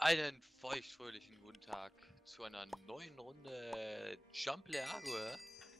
Einen feuchtfröhlichen guten Tag zu einer neuen Runde Jump League.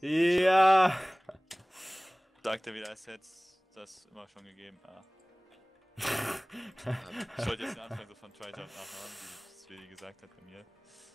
Ja. Sagt er wieder, als hätte das immer schon gegeben. Ah. ich wollte jetzt den Anfang so von Try Jump nachmachen, wie es Willi gesagt hat bei mir.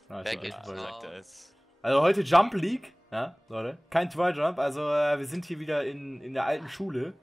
Ah, Back ist in doch echt Aber voll. town. sagt er es. Also heute Jump League, ja, Leute. Kein Try-Jump, also äh, wir sind hier wieder in, in der alten Schule.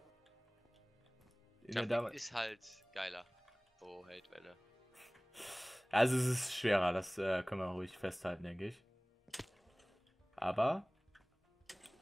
In der Jump Dame ist halt geiler. Oh, Hatewelle. Also es ist schwerer, das äh, können wir ruhig festhalten, denke ich. Aber,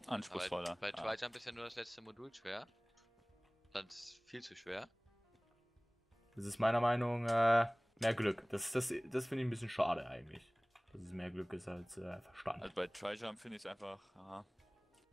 Anspruchsvoller. Bei Ah. Try Jump ist ja nur das letzte Modul schwer. Das ist viel zu schwer. das ist meiner Meinung äh, mehr Glück. Das, das, das finde ich ein bisschen schade eigentlich. Dass es mehr Glück ist als äh, Verstand. Also bei Try Jump finde ich es einfach, aha.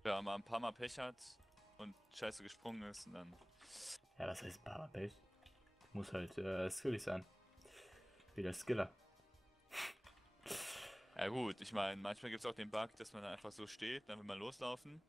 Wenn man mal ein paar Mal Pech hat und scheiße gesprungen ist und dann. Ja, was heißt Barberpech? Muss halt äh, skillig sein. Wie der Skiller. Ja gut, ich meine, manchmal gibt es auch den Bug, dass man einfach so steht, dann will man loslaufen.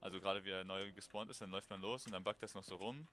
Also gerade wie er neu gespawnt ist, dann läuft man los und dann buggt das noch so rum.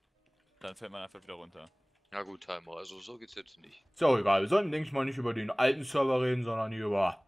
Dann fällt man einfach wieder runter. Na gut, Timer, also so geht's jetzt nicht. Ist auch egal. Wir sollten, denke ich mal, nicht über den alten Server reden, sondern hier über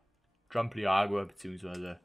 Jump Liago bzw.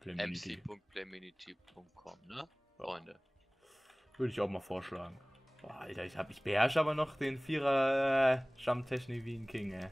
Playminity. mc.playminity.com, ne? Freunde. Würde ich auch mal vorschlagen. Boah, Alter, ich, hab, ich beherrsche aber noch den Vierer äh, Jump-Technik wie ein King, ey.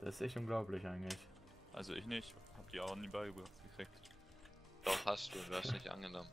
Das ist echt unglaublich eigentlich. Also ich nicht, hab die auch nie beigebracht gekriegt. Doch, hast du, du hast nicht angenommen.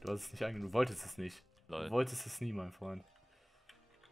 Du hast es nicht angenommen, du wolltest es nicht. Du Lol. wolltest es nie, mein Freund.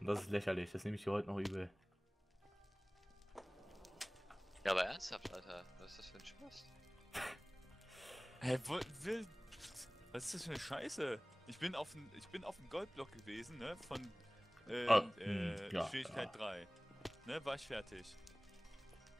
Und das ist lächerlich, das nehme ich dir heute noch übel. Ja, aber ernsthaft, Alter, was ist das für ein Spaß? Hä, wo, will, was ist das für eine Scheiße? Ich bin auf dem, ich bin auf dem Goldblock gewesen, ne, von äh, Ah, äh, hm, ja, Schwierigkeit ja. 3. Ne, war ich fertig.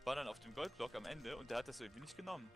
War dann auf dem Goldblock am Ende und der hat das irgendwie nicht genommen.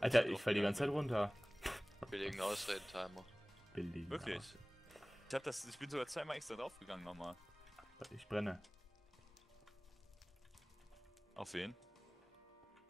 Alter, ich doch fall die ganze Zeit runter. Billigen Ausreden, Timer. Billigen Wirklich? Arsch. Ich hab das, ich bin sogar zweimal extra draufgegangen nochmal. Ich brenne. Auf wen?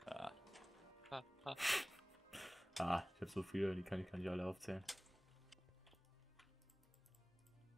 Ah, Ha, ha. Ah, ich habe so viele, die kann ich gar nicht alle aufzählen.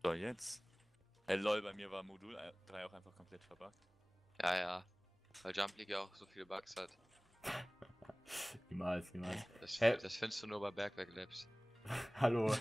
So jetzt. Hey lol, bei mir war Modul 3 auch einfach komplett verbuggt. Ja, ja. Weil Jump League ja auch so viele Bugs hat. Niemals, niemals. Das, Hä? das findest du nur bei Bergwerk Labs. Hallo.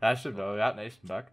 Ja, stimmt, aber wir hatten echt einen Bug.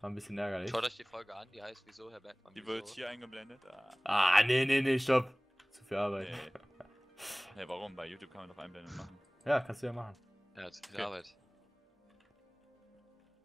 War ein bisschen ärgerlich. Schaut euch die Folge an, die heißt Wieso, Herr Bergmann? Die wieso? wird hier eingeblendet. Ah, Ah, nee, nee, nee, stopp. Zu viel Arbeit. nee. hey, warum? Bei YouTube kann man doch Einblendung machen. Ja, kannst du ja machen. Ja, zu viel Okay. Arbeit.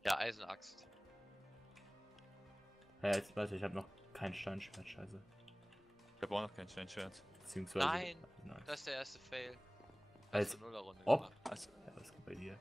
Ja, Eisenaxt. Ja, jetzt warte, ich habe noch kein Steinschwert, scheiße. Ich hab auch noch kein Steinschwert. Beziehungsweise. Nein. Nein. Das ist der erste Fail. Als ob? Also, Ja, was geht bei dir?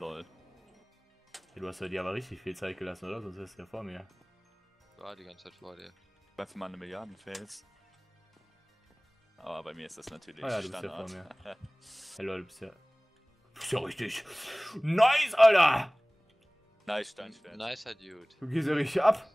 lol. Ja, du hast ja dir aber richtig viel Zeit gelassen, oder? Sonst du ja vor mir. War die ganze Zeit vor dir. Einfach mal eine Milliarden Fails. Aber bei mir ist das natürlich Ah ja, du bist ja Standard. vor Hey Leute, du bist ja. Du bist ja richtig. Nice, Alter! Nice, Steinschwert. Nicer Dude. Du gehst ja richtig ab.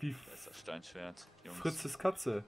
Wie das Steinschwert, Jungs. Fritzes Katze.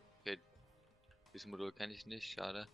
Dieses Modul kenne ich nicht, schade.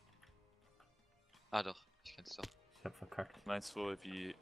Ah doch, ich kenn's doch. Ich hab verkackt. Du meinst wohl wie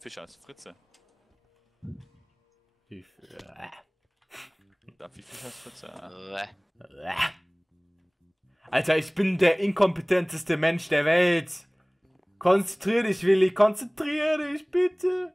Fischers Fritze. Wie. Äh. Darf wie Fischers Fritze? Ah. Bäh. Äh. Alter, ich bin der inkompetenteste Mensch der Welt. Konzentrier dich, Willi. Konzentrier dich, bitte.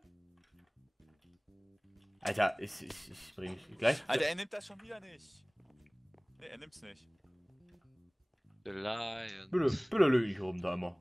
Alter, ich, ich, ich bring mich gleich. Alter, er nimmt das schon wieder nicht. Nee, er nimmt's nicht. The Lion. Bitte, bitte lüg nicht rum, da immer.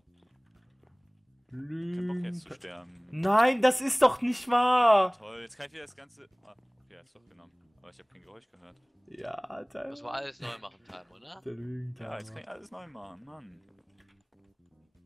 Kein Bock jetzt zu sterben. Nein, das ist doch nicht wahr. Toll, jetzt kann ich wieder das ganze. Ah, okay, er ist doch genommen. Aber ich habe kein Geräusch gehört. Ja, Alter. Muss man alles neu machen, Time, oder? Der Lügen, Ja, jetzt kann ich alles neu machen, Mann.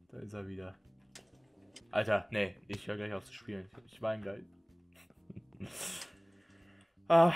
Da ist er wieder. Alter, nee, ich höre gleich auf zu spielen. Ich, ich weine gleich. ah,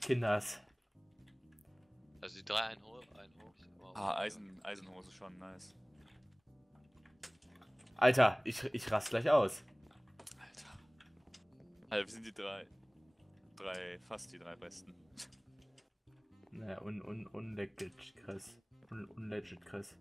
Kinders. Also die drei ein hoch, ein hoch. Wow. Ah, Eisen, Eisenhose schon, nice. Alter, ich, ich rast gleich aus. Alter. Alter, wir sind die drei. Drei, fast die drei besten. Naja, un, un, unlegit, Chris. Un, unlegit, Chris.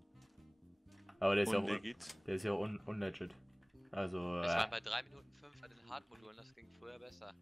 Aber der ist ja auch, un, Unlegit. der ist ja auch un, unlegit. Also, Es äh, waren bei 3 Minuten 5 bei den Hard-Modulen, das ging früher besser.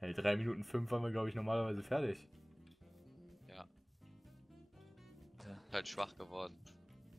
Hey, 3 Minuten 5 waren wir, glaube ich, normalerweise fertig. Halt schwach geworden.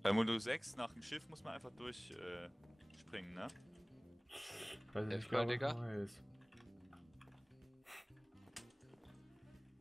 Bei Modul 6 nach dem Schiff muss man einfach durchspringen, äh, springen, ne? Ich weiß Der nicht was Digga? neu ist.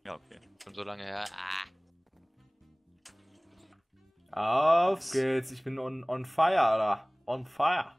Ja, okay. Schon so lange her. Ah, Auf geht's, ich bin on, on fire, Alter. On fire.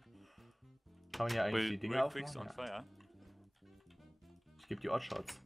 Kann man ja eigentlich die Dinge Quicks on aufmachen? Ja. fire. Ich gebe die Oddshots.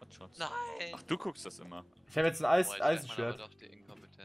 Hotshots. nein! Ach, du guckst das immer. Ich habe jetzt ein Eis, Boah, Eisenschwert.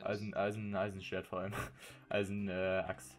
Eisen, Eisen, Eisenschwert vor allem. Eisen, äh, Axt.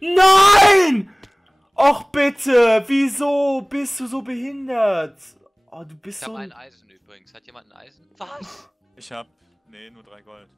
Nein! Och bitte! Wieso bist du so behindert? Oh, du bist Ich so. habe ein Eisen übrigens. Hat jemand ein Eisen? Was? Ich hab. Nee, nur drei Gold.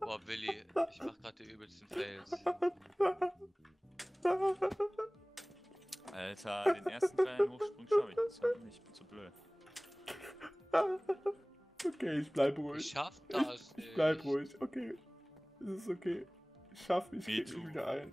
Boah, Willi, ich mach gerade die übelsten Fails. Alter, den ersten kleinen Hochsprung schaffe ich. Das war nicht, ich bin zu blöd. Okay, ich bleib Ich ruhig. schaff das Ich bleib nicht. ruhig, okay. Es ist okay. Ich schaff, ich Me geh too. wieder ein.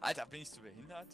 Alter, bin ich zu behindert?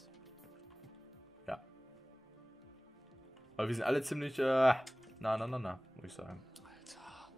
Aber wir sind alle ziemlich, äh, na, na, na, na, muss ich sagen. Alter.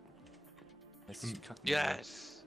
Richtig Hm. kacken. Yes!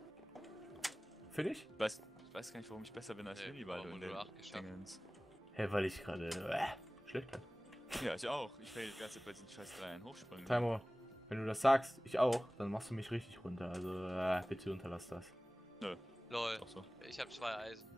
Finde ich? Ich weiß, ich weiß gar nicht, warum ich besser bin als Nee, Willi bei den Modul 8 geschafft? Dingens. Hä, weil ich gerade, äh, schlecht bin. Ja, ich auch. Ich fail die ganze Zeit bei diesen scheiß dreien Hochsprüngen. Timo, wenn du das sagst, ich auch, dann machst du mich richtig runter. Also, äh, bitte unterlass das. Lol, Auch so. ich hab zwei Eisen.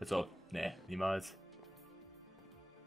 Jetzt auch. Nee, niemals.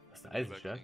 Was ist ein Eisenschwert?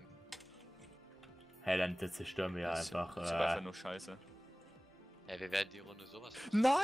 Hä, dann zerstören wir ja einfach. Das ist aber einfach Äh, nur scheiße. Ja, wir werden die Runde sowas. Nein!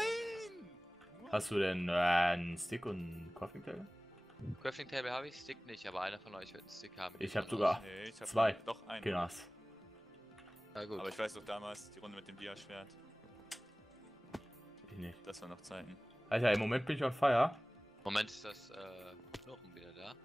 hast du denn äh, einen Stick und einen Crafting Table? Crafting Table habe ich, Stick nicht, aber einer von euch wird einen Stick haben. Ich Geht hab davon sogar-. Nee, ich hab Zwei. Doch, einen. Genas. Na gut. Aber ich weiß doch damals, die Runde mit dem Dia-Schwert. Ich nicht. Das war noch Zeiten. Alter, im Moment bin ich on fire. Moment ist das äh, Knochen wieder da.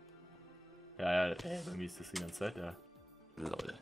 Ja, ja, bei mir ist das die ganze Zeit da. Lol.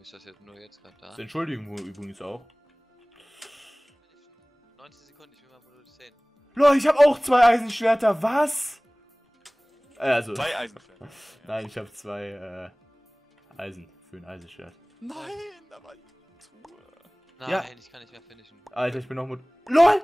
Ist das jetzt nur jetzt gerade da? Das Entschuldigung übrigens auch. 90 Sekunden, ich will mal Modul 10. Lol, ich habe auch zwei Eisenschwerter, was? Äh, also, Zwei Eisenschwerter. Ja. nein, ich habe zwei äh, Eisen für ein Eisenschwert. Nein, da war die Truhe. Nein, Ja. ich kann nicht mehr finishen. Alter, ich bin noch mit. LOL!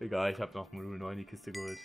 Egal, ich habe noch Modul 9 in die Kiste geholt.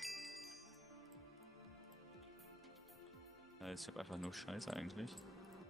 Ich hab einfach nur Scheiße eigentlich.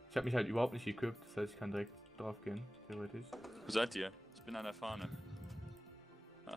Ich habe mich halt überhaupt nicht equipped, das heißt, ich kann direkt drauf gehen, theoretisch. Wo seid ihr? Ich bin an der Fahne.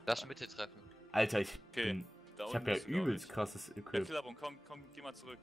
Lass Mitte treffen. Alter, ich Okay, bin. Da Ich habe ja übelst krasses Ja, Equip. Killabon, komm, komm, geh mal zurück.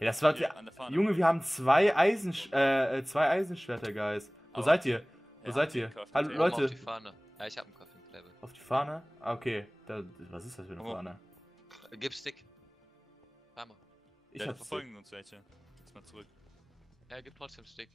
Ja, das war. Hier. Junge, wir haben zwei Eisen, äh, äh, zwei Eisenschwerter, Guys. Wo seid ihr? Wo Ja, seid ihr? Hallo, Leute. Auf die Fahne. Ja, ich hab einen Crafting Table. Auf die Fahne? Ah, okay. Da, was ist das für eine Wo? Fahne? Gib Stick. Warte mal. Ich ja, verfolgen uns welche. Jetzt mal zurück. Ja, gib trotzdem Stick.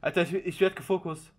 Alter, ich, ich werde gefokust.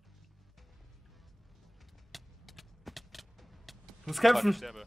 Ich muss kämpfen. ich sterbe.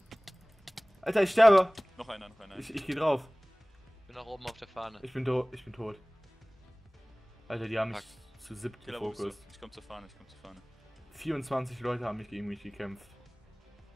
Alter, ich sterbe. Noch einer, noch einer. Ich, ich gehe drauf. Bin nach oben auf der Fahne. Ich bin tot. Ich bin tot. Alter, die haben mich Fuck. zu siebt gefokust. Ich komm zur Fahne, ich komm zur Fahne. 24 Leute haben mich gegen mich gekämpft.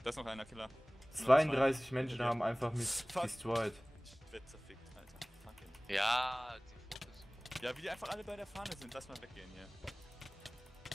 Da ist noch einer, Killer. 32 zwei. Menschen Ja. haben einfach mich Fuck. destroyed. Ich werd zerfickt, Alter. Fuck him. Ja, die Fotos. Ja, wie die einfach alle bei der Fahne sind. Lass mal weggehen hier.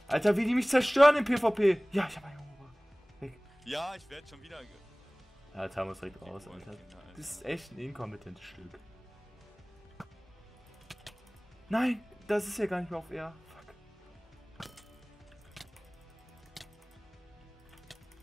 Alter, wie die mich zerstören im PvP. Ja, ich habe einen umgebracht. Ja, ich werd schon wieder. ge- Ja, Tamus direkt raus, Alter. Das ist echt ein inkompetentes Stück. Nein, das ist ja gar nicht mehr auf R. Fuck.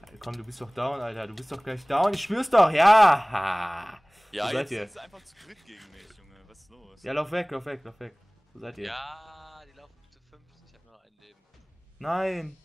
Alter, komm, du bist doch down, Alter. Du bist doch gleich down. Ich schwör's doch. Ja. Ja, Wo seid jetzt ihr? ist einfach zu dritt gegen mich, Junge. Was ist los? Ja, lauf weg, lauf weg, lauf weg. Wo seid ihr? Ja, die laufen zu 50. Ich hab nur noch ein Leben. Nein.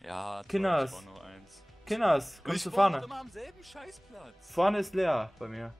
Ja, Kinders. ich nur eins. Kinders, Und komm ich zur spawn Fahne. immer am selben Scheißplatz. Vorne ist leer bei mir.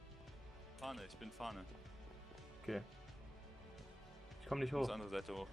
Fahne, ich bin Fahne. Okay. Ich komm nicht hoch. andere Seite hoch.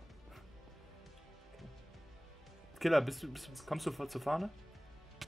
Killer, bist du, bist du, kommst du vor- zur Fahne?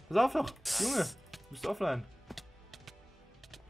Pass auf doch, Junge, du bist offline.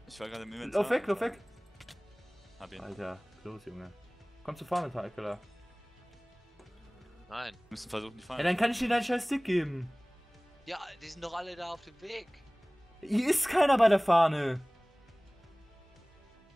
Ich war gerade im Inventar. Lauf weg, lauf weg. Hab ihn. Alter, los, Junge. Komm zur Fahne, Killer. Nein. Wir müssen versuchen, die Fahne. Ja, dann kann ich dir deinen scheiß Stick geben. Ja, die sind doch alle da auf dem Weg. Hier ist keiner bei der Fahne.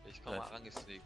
Ich komm mal Gleich. rangesneakt.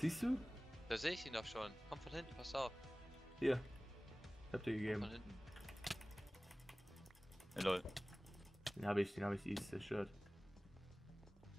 Siehst du? Da sehe ich ihn doch schon. Komm von hinten, pass auf. Hier. Ich hab dir gegeben. Von hinten. Ja, lol. Den habe ich, den habe ich easy zerstört.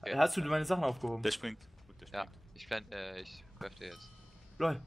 Okay. Hast du meine Sachen aufgehoben? Der springt. Gut, der Ja, springt. ich plan, äh, ich crafte jetzt. Lol.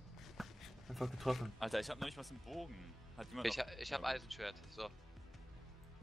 Einfach getroffen. Alter, ich hab noch nicht was im Bogen. Hat jemand Ich, ha- ich hab Ja, Eisenschwert. So,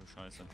Oh, Scheiße.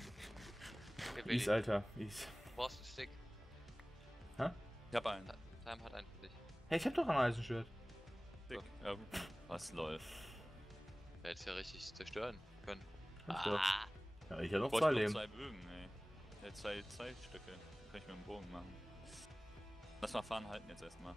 Ease, Alter. Ease. du brauchst einen Stick. Ich hab einen. Time hat einen für dich. Hey, ich hab doch ein Eisenschwert. Dick. Ja, gut. Was, lol. Der hätte ja richtig zerstören können. Ah, Ja, ich hab noch zwei ich Leben. zwei Bögen, ey. Ja, zwei, zwei Stücke. Kann ich mit dem Bogen machen. Lass mal fahren halten jetzt erstmal.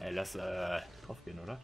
Ey, lass äh, drauf gehen, oder?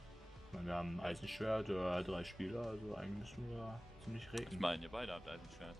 Ich meine, wir haben ein Eisenschwert, äh, drei Spieler, also eigentlich müssen wir ziemlich Ich reden. meine, ihr beide habt Eisenschwert.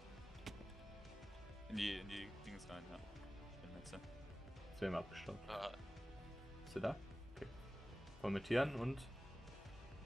In die, in die Dings rein, ja. In Netze. Jetzt werden wir abgestaubt. ah, Bist du da? Okay. Formatieren und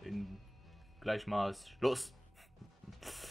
in Gleichmaß los.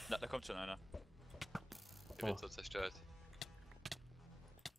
Da, da kommt schon einer. ich bin Oh. so zerstört.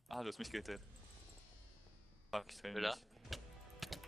Ah, du hast mich gehittet. Fuck, ich Will er? nicht.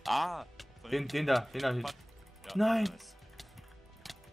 Ah! Den, den da, den da. Fuck. Ja, Nein. nice.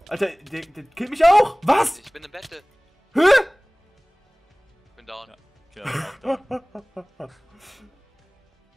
Alter, der, der killt mich auch! Was? Ich bin im Bette. Hä? Ich bin down. Ja. Okay, da.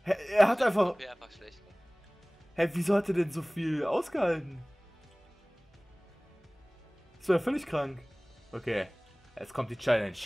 Hä, er hat einfach. Einfach schlecht. Hä, wieso hat er denn so viel ausgehalten? Das war ja völlig krank. Okay, jetzt kommt die Challenge.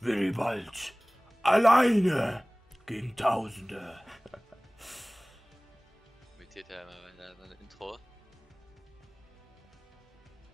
Willibald, alleine gegen Tausende. Imitiert er immer so ein Intro.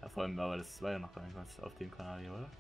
Ja, vor allem, aber das war ja noch gar nicht was auf dem Kanal hier, oder?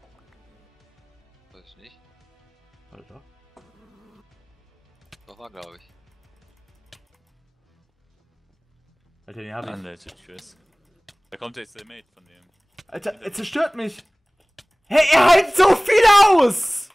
Weiß ich nicht. Oder doch? Doch war, glaube ich. Alter, den hab ich. Unlegit Chris. Da kommt jetzt der Mate von dem. Alter, er zerstört mich. Hey, er hält so viel aus!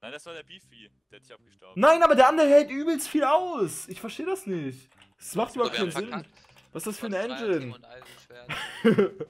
Nein, das war der Beefy. Der hat dich abgestaubt. Nein, aber der andere hält übelst viel aus. Ich verstehe das nicht. Das macht So, überhaupt keinen Sinn. verkackt. Was ist das für Dreierteam Engine?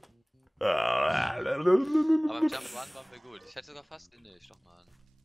Aber im oh Jump Run waren wir gut. Ich hätte sogar fast inne. Ich doch mal an.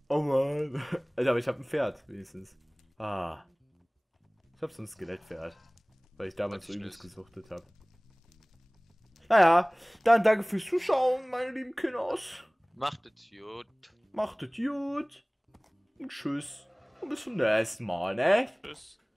Oh man. Alter, aber ich habe ein Pferd, wenigstens. Ah. Ich hab so ein Skelettpferd. Weil ich damals so übelst gesuchtet habe. Naja, dann danke fürs Zuschauen, meine lieben Kinders. Macht es gut. Macht es gut. Und tschüss. Und bis zum nächsten Mal, ne? Tschüss.